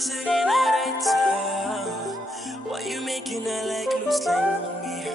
sitting at a time. Why you making her like loose like me?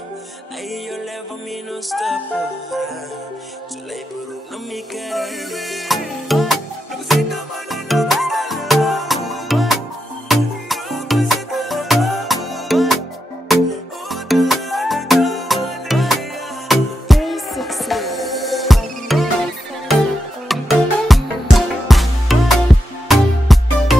I hear your love level, me no stop. Oh, ah. Too late, but no make it.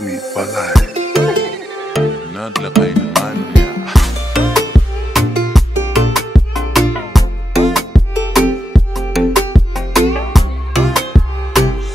me for life.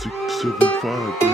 Six, seven, five.